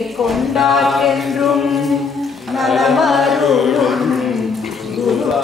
கொண்டார் என்றும் நலமருளும் குருபா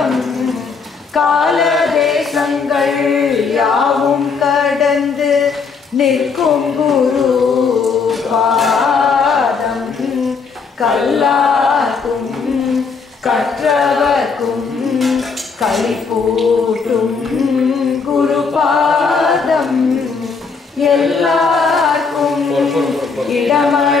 இடமழ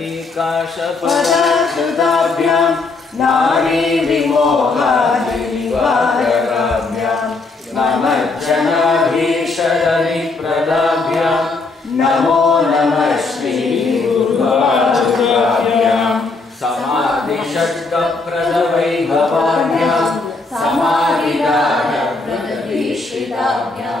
षट्कप्रदवैभवाभ्यां समाविदारभृतभीश्रिताभ्यां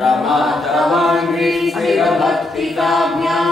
रमातवाङ्गी स्थिरभक्तिकाभ्यां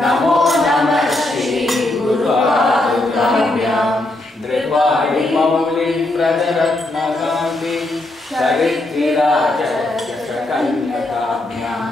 नमो नमः श्रीगुरुपादुकाभ्यां द्रिपाणिमौलिप्रदरत्नकाङ्गी सवित्रिराजकन्नकाभ्यां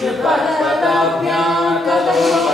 नृपत्पदाभ्यां कदम्ब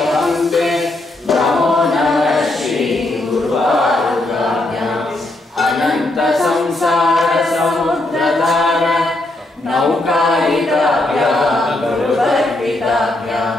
औकारिताभ्यां गुरुवर्पिताभ्यां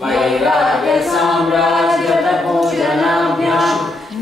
वैराग्यसाम्राज्यतभूषणाभ्यां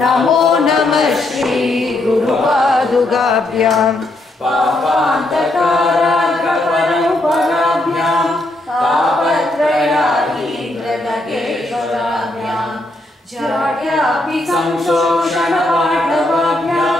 नमो नमः श्रीगुरुपादुगाभ्यां पापान्तकाराकपरोपगाभ्यां पापत्रयाहीन्द्रनगेश्वराभ्यां जाड्यापि संशोषणपाठवाभ्यां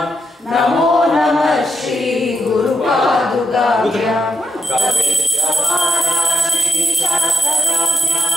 नमो नमः श्रीगुरुपादुगाभ्याम् Kavilyavana Shri Shastarabhyam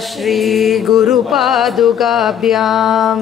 श्री गुरु पादुकाभ्याम।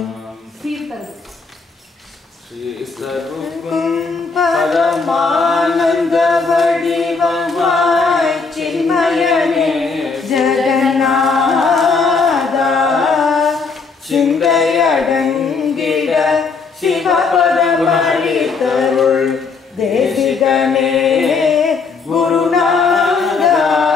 श्री सर्वं परमा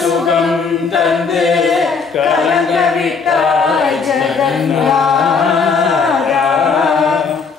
சுகம் தந்து கலங்க விட்டாய் ஜெகநாதா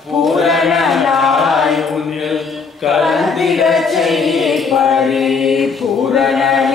பூரணனாய் உன்னில் கலந்திட செய்ய பரிபூரணனே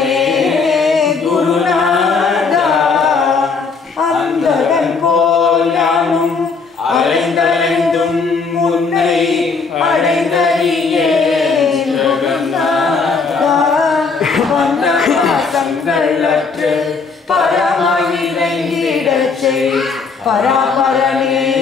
para para mim.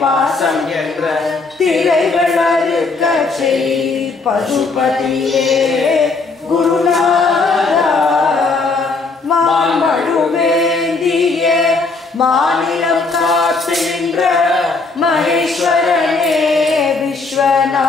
பாசம் என்ற திரைகள் அறுக்க பசுபதியே குருநாதா. மாமழுவேந்திய மாநிலம் காத்து நின்ற மகேஸ்வரனே விஸ்வநாதா.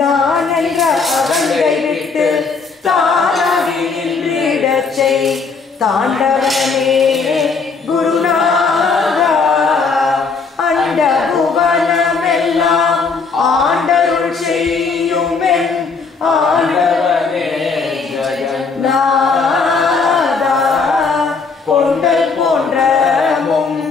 நான் என்ற அவங்கை விட்டு தானாகி நின்றிடச் செய்.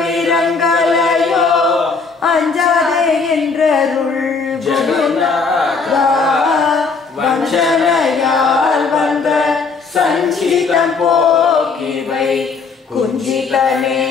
நெஞ்சமிரங்கலையோ அஞ்சாதே என்றருள் வஞ்சனையால் வந்த சஞ்சிதம் போக்கிவை குஞ்சிதனே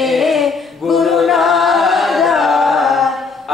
குருநாதா.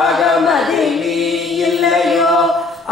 அகமதி இல்லையோ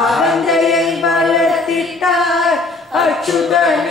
அகந்தையை வளர்த்திட்டார் அச்சுதனே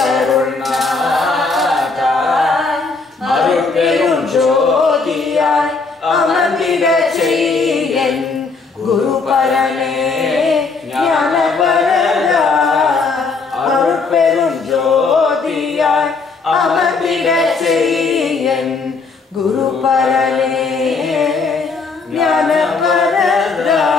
啊。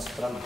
वस्त्रं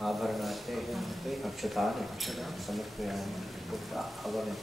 आभरण अक्षता आभरणार्थे अक्षतानि अक्षतानि समर्पयामि आभरणं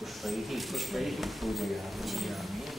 पुष्पैः पुष्पैः पूजयामि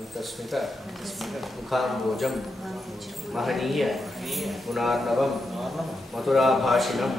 मन्तस्मित मुखाम्बोजं महनीय। पुनार्नवं मधुराभाषिणं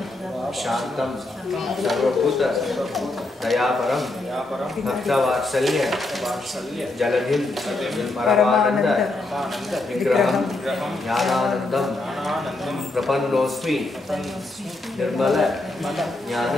शान्तं सर्वभूत। दयापरं भक्तवात्सल्य। जलधिं परमानन्द। विग्रहं ज्ञानानन्दं निर्मल। ज्ञान।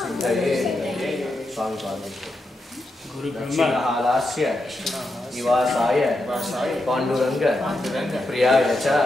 सिद्धये स्वामी दक्षिणहालास्य निवासाय पाण्डुरङ्ग प्रियाय च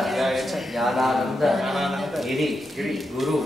ज्ञानानन्द गिरि गुरु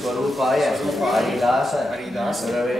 स्वरूपाय हरिदास गुरवे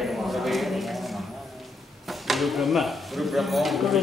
गुरु ब्रह्म गुरु ब्रह्मो गुरु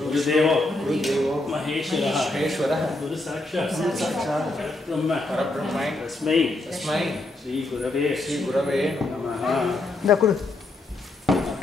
गुरुदेवो गुरुदेवो महेश्वरः महेश्वरः गुरु साक्षात् साक्षात् ब्रह्म परब्रह्मै तस्मै तस्मै श्री गुरवे श्री गुरवे नमः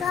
ओम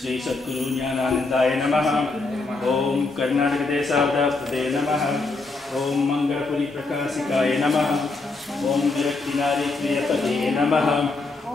श्री सद्गुरु ज्ञानानंदाय नमः। ओम कर्नाटक देशावदापदे नमः। ओम मंगलपुरी प्रकाशिकाय नमः। ओम विरक्ति नारी प्रियपदे नमः।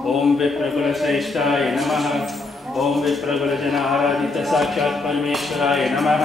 ओम विप्रकुल श्रेष्ठाय नमः। ओम विप्रकुल आराधित साक्षात् परमेश्वराय नमः।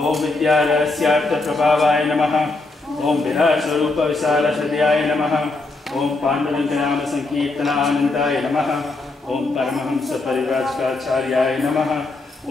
ओम विद्यालयस्यार्थ प्रभावाय नमः। ओम विराट स्वरूप विशाल हृदयाय नमः। ओम पांडुरंग नाम। संकीर्तनानंदाय नमः ओम परमहंस परिव्राजकाचार्याय नमः।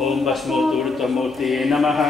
ओम भस्मोत्तूर्तमूर्तये नमः।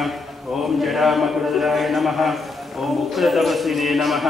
ओम जडामकुरुद्राय नमः। ओम मुक्ततपस्विने नमः।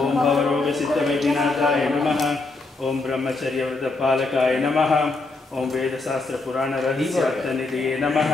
ओम भवरोगसिद्धवैद्यनाथाय नमः। ओम ब्रह्मचर्यव्रतपालकाय नमः। ओम वेदशास्त्र पुराण रहस्यार्थनिधये नमः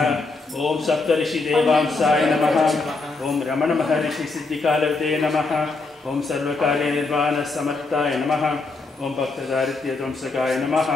ओम सप्तऋषि देवांसाय नमः ओम रमण महर्षि सिद्धि सिद्धिकालवते नमः ओम सर्वकार्य निर्वाण समर्थाय नमः ओम भक्तदारिद्र्य ध्वंसकाय नमः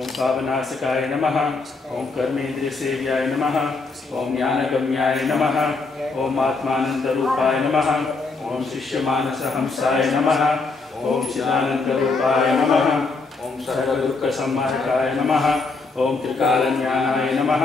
ओम पावनाशकाय नमः ओम कर्मेन्द्रिय सेव्याय नमः ओम ज्ञानगम्याय नमः ओम आत्मानंदरूपाय नमः ओम शिष्यमानस हंसाय नमः ओम चिदानंदरूपाय नमः ओम सर्वदुःख संहारकाय नमः ओम त्रिकालज्ञानाय नमः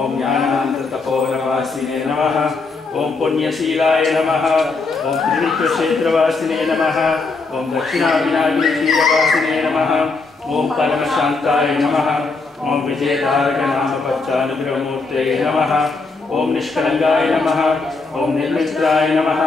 ओम ज्ञानानंद तपोवनवासिने नमः ओम पुण्यशीलाय नमः ओम त्रिनित्यक्षेत्रवासिने नमः ओम दक्षिणाविनागिरीवासिने नमः ओम परमशान्ताय नमः ओम विजयदारक नाम ओम निष्कलङ्गाय नमः ओम निर्मित्राय नमः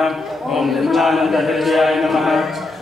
ओम निर्मलानन्दहृदयाय नमः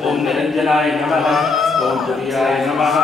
ओम निरञ्जनाय नमः ओम तुर्याय नमः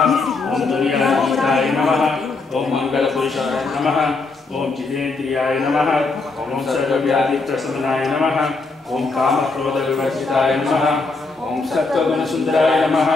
ओम तुर्यातीताय नमः ओम मङ्गलपुरुषाय नमः ओम जितेन्द्रियाय नमः ओम सर्वव्याधिप्रशमनाय नमः ओम कामक्रोधविवर्जिताय नमः ओम सत्त्वगुणसुन्दराय नमः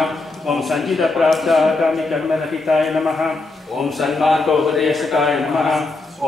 ओम संचित प्राप्त आगामी कर्मरहिताय नमः ओम सन्मार्गोपदेशकाय नमः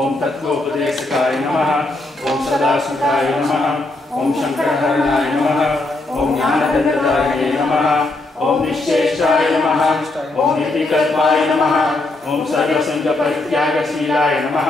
ओम तत्वोपदेशकाय नमः ओम सदाशिवाय नमः ओम शंकरहरणाय नमः ओम ज्ञानदत्तदाय नमः ओम निश्चेष्टाय नमः ओम निर्विकल्पाय नमः ओम सर्वसंग परित्यागशीलाय नमः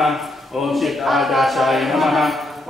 ओम सिद्धादासाय नमः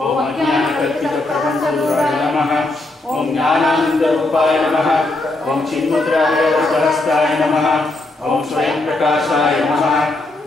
ओम अज्ञानकल्पित अज्ञानकल्पितप्रबन्धदूराय नमः ओम ज्ञानानन्दरूपाय नमः ओम चिन्मुद्रावरदहस्ताय नमः ओम स्वयं प्रकाशाय नमः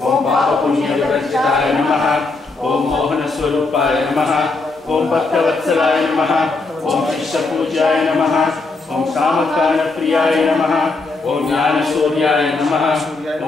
ओम पापपुण्यविवर्जिताय नमः ओम मोहन मोहनस्वरूपाय नमः ओम भक्तवत्सलाय नमः ओम शिष्यपूज्याय नमः ओम कामकानप्रियाय नमः ओम ज्ञानसूर्याय नमः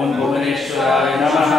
ओम भुवनेश्वराय नमः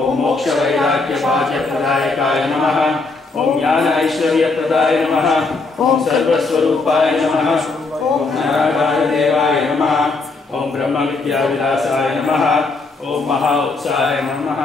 ओम मोक्षवैराग्यभाग्यप्रदायकाय नमः ओम ज्ञान ऐश्वर्यप्रदाय नमः ओम सर्वस्वरूपाय नमः ओम नारायणदेवाय नमः ओम ब्रह्मविद्याविलासाय नमः ओम महा उत्साहाय नमः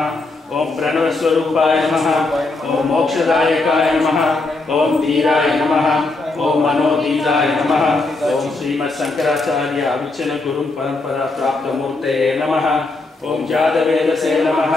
ओम प्रणवस्वरूपाय नमः ओम मोक्षदायकाय नमः ओम धीराय नमः ओम मनोदीदाय नमः ओम श्रीमत् शंकराचार्य अविचन गुरु परंपरा प्राप्त मूर्ते नमः ओम जातवेदसे नमः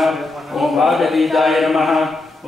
ओम वागदीदाय नमः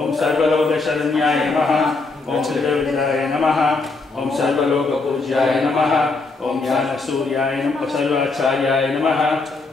ओम सर्वलोक शरण्याय नमः ओम श्रीविदाय नमः ओम सर्वलोक पूज्याय नमः ओम ज्ञान सूर्याय नमः सर्वाचार्याय नमः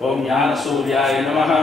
ओम ज्ञान सूर्याय नमः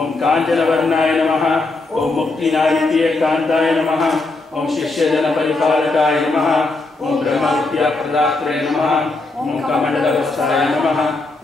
ओम कांचनवर्णाय नमः ओम मुक्तिनादित्य कांताय नमः ओम शिष्यजन परिपालकाय नमः ओम ब्रह्म विद्या प्रदात्रे नमः ओम कमंडलवस्थाय नमः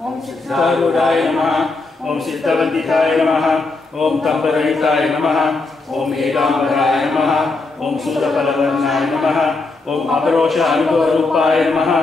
ओम सिद्धारूढ़ाय नमः ओम सिद्धवंदिताय नमः ओम तपरहिताय नमः ओम एकांबराय नमः ओम सूरफलवर्णाय नमः ओम अपरोष अनुभवरूपाय नमः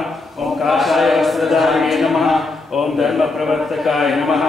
ओम काषाय वस्त्रधारिणे नमः ओम धर्म प्रवर्तकाय नमः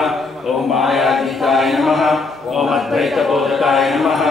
ओम मायातीताय नमः ओम अद्वैतबोधकाय नमः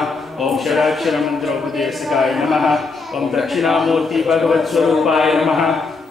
ओम षडाक्षर मंत्रोपदेशकाय नमः ओम दक्षिणामूर्ति भगवत्स्वरूपाय नमः।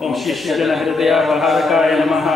ओम शिष्यजन हृदयापहारकाय नमः।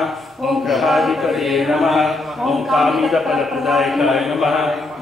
ओम ग्रहाधिपतये नमः। ओम कामिदफलप्रदायकाय नमः।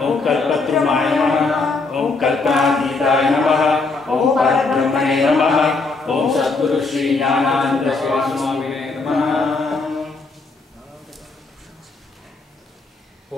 ओम कल्पद्रुमाय नमः। ओम कल्पनातीताय नमः। ओम परब्रह्मणे नमः। ओम सद्गुरु श्री ज्ञानानंद स्वामिने नमः।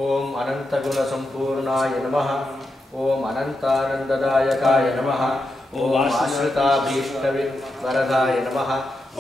ओम अनंत गुण संपूर्णाय नमः। ओम अनंतानंददायकाय नमः। ओम नम।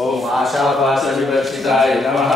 ओम आशापाश विवर्षिताय नमः।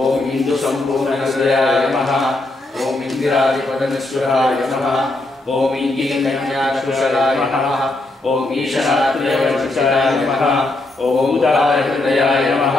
ओम इंदु नम। हृदयाय नमः ओम इंदिरादिपदनेश्वराय नमः। ओम इंगी नम। नमः ओम ईशनात्र्यवर्षिताय नमः। ओम उदारहृदयाय नमः।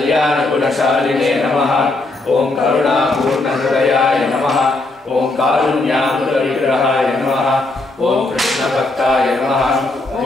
कल्याणगुणशालिने नमः। ओम करुणापूर्णहृदयाय नमः। ओम कारुण्यामृतविग्रहाय नमः। ओम कृष्णभक्ताय नमः।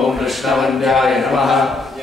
ओम कृष्णवन्द्याय नमः।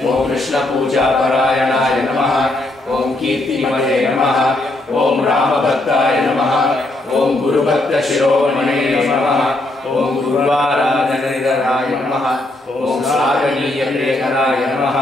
ओम कृष्णपूजापरायणाय नमः। ओम कीर्तिमये नमः। ओम रामभक्ताय नमः। ओम गुरुभक्तशिरोमणे नमः। ओम गुरुवाराधननिधराय नमः ओम श्लाघनीयप्रियकराय नमः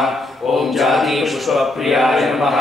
ओम जातिपुष्पप्रियाय नमः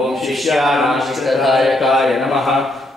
ओम शिष्यानाशिष्टदायकाय नमः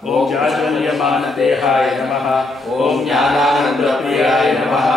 ओम जाज्वल्यमानदेहाय नमः ओम ज्ञानानन्दप्रियाय नमः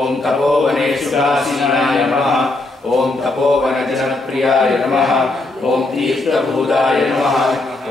ओम तपोवनेशुदासीनाय नमः ओम तपोवनजनप्रियाय नमः ओम तीर्थभूताय नमः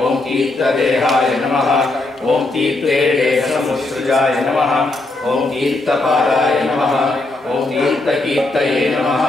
ओम तीर्थदेहाय नमः ओम तीर्थे देहसमुत्सृजाय नमः ओम तीर्थपादाय नमः ओम तीर्थकीर्तये नमः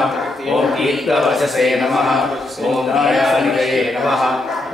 ओम तीर्थवचसे नमः ओम दयानिधये नमः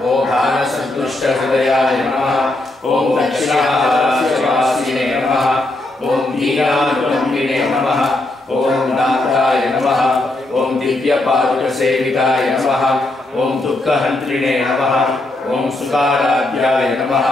ओम भानसन्तुष्टहृदयाय नमः ओम दक्षिणाहारवासिने नमः ओम दीनानुलम्बिने नमः ओम नाथाय नमः ओम दिव्यपादुकसेविताय नमः ओम दुःखहन्त्रिणे नमः ओम सुकाराध्याय नमः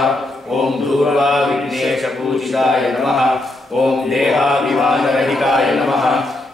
ओम दूर्वा विघ्नेशपूजिताय नमः ओम देहाभिमानरहिताय नमः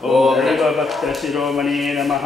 ॐ दैवभक्तशिरोमणे नमः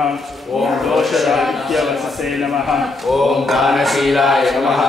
ॐ दोषराहित्यवससे नमः ॐ दानशीलाय नमः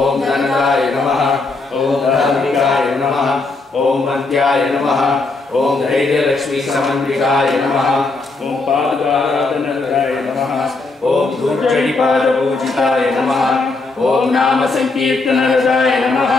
ॐ धनदाय नमः ॐ धार्मिकाय नमः ॐ मद्याय नमः ॐ धैर्यलक्ष्मीसमन्विताय नमः ॐ पादुकाराधनराय नमः ॐ धूर्जटिपादपूजिताय नमः ॐ नामसङ्कीर्तनरदाय नमः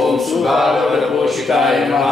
ॐ सुभागवतपोषिताय नमः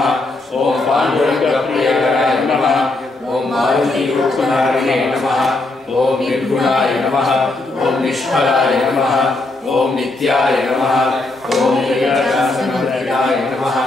ॐ पाण्डुरङ्गप्रियकराय नमः ॐ मारुतिरूपधारिणे नमः ॐ निर्गुणाय नमः ॐ निष्फलाय नमः ॐ नित्याय नमः ॐ निर्यासनमृताय नमः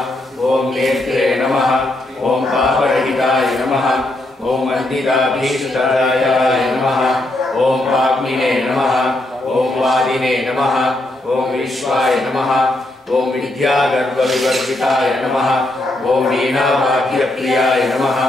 ॐ नेत्रे नमः ॐ पापरहिताय नमः ॐ अन्दिताभीष्टरायाय नमः ॐ पाग्मिने नमः ॐ वादिने नमः। ॐ विश्वाय नमः। ॐ विद्यागर्वविवर्जिताय नमः। ॐ वीणावाद्यप्रियाय नमः।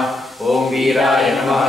ॐ वीराय नमः।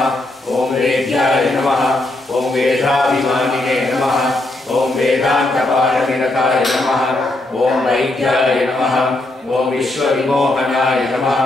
ॐ वेद्याय नमः। ॐ वेदाभिमानिने नमः। ॐ वेदान्तपाठनिरताय नमः। ॐ वैद्याय नमः। ॐ विश्वविमोहनाय नमः।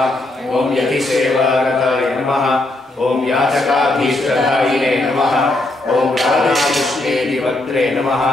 ॐ यतिसेवारताय नमः। ॐ याचकाभीष्टधायिने नमः। ॐ राधाकृष्णेदिवक्त्रे नमः।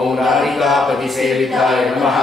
ॐ राधिकापतिसेविताय नमः।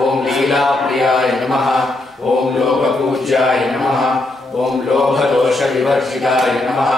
ॐ लीलाप्रियाय नमः। ॐ लोकपूज्याय नमः। ॐ लोभदोषविवर्जिताय नमः।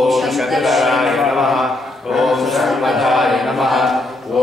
ॐ शङ्कराय नमः। ॐ सर्वधाय नमः।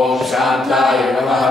ॐ शान्ताय नमः।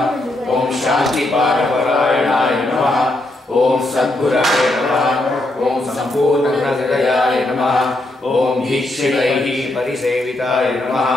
ॐ शान्तिपारपरायणाय नमः। ॐ सद्गुरवे नमः ॐ सम्पूर्णहृदयाय नमः ॐ भीक्षितैः परिसेविताय नमः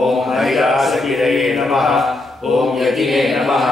ॐ हरिदासगिरये नमः ॐ यतिने नमः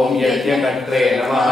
ॐ यज्ञकर्त्रे नमः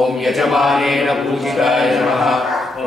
ॐ यजमानेन पूजिताय नमः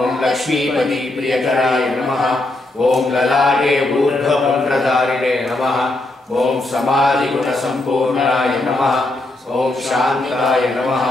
ॐ लक्ष्मीपति प्रियकराय नमः ॐ ललाटे ऊर्ध्वपुण्ड्रधारिणे नमः ॐ समाधिगुणसम्पूर्णाय नमः ॐ शान्ताय नमः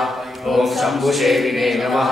ॐ शम्भुशेविने नमः।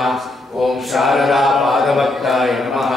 ॐ शारदापादभक्ताय नमः।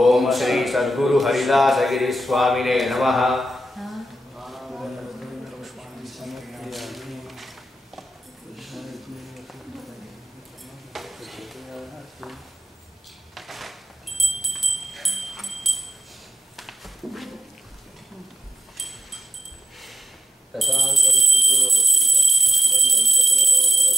ॐ श्री सद्गुरु हरिदासगिरिस्वामिने नमः।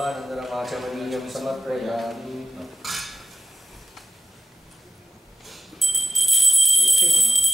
धूपानन्दरमाचमनीयं समर्पयामि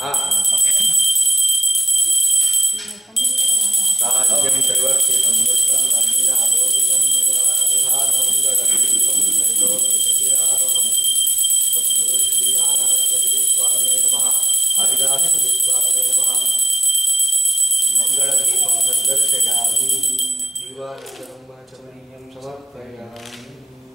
हा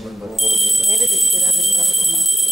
ウェブで調べるからかな。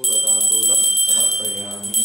कर्पूरताम्बूलं समर्पयामि।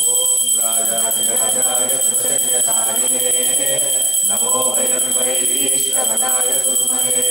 ॐ राजाधिराजाय प्रसन्नतारिणे नमो वयं वैरीश्वरणाय कुर्महे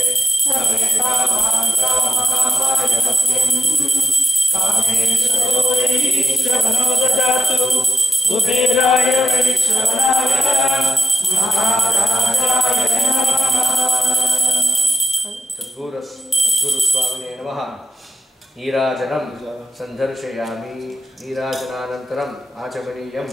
सन्दर्शयामि नीराजनानन्तरम् आचमनीयं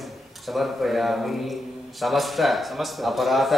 समर्पयामि समस्त समस्त अपराध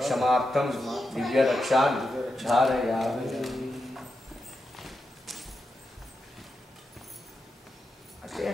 क्षमार्थं दिव्यरक्षान् धारयामि। अक्षय